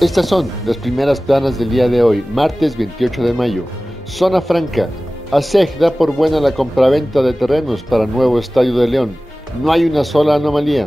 Estas son las primeras planas del día de hoy, martes 28 de mayo. Zona Franca. ASEG da por buena la compraventa de terrenos para nuevo Estadio de León. No hay una sola anomalía.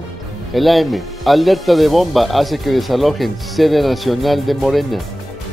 El AM. Alerta de bomba hace que desalojen sede nacional de Morena.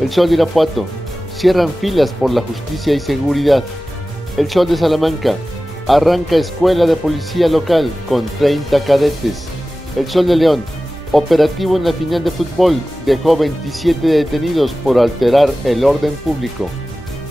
El Sol de Irapuato. Cierran filas por la justicia y seguridad. El Sol de Salamanca. Arranca escuela de policía local con 30 cadetes. El Sol de León operativo en la final de fútbol, dejó 27 detenidos por alterar el orden público.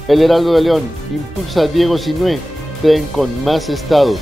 El Heraldo de León impulsa a Diego Sinué, tren con más estados.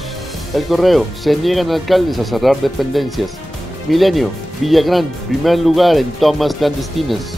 El Correo, se niegan alcaldes a cerrar dependencias. Milenio, Villagrán, primer lugar en tomas clandestinas.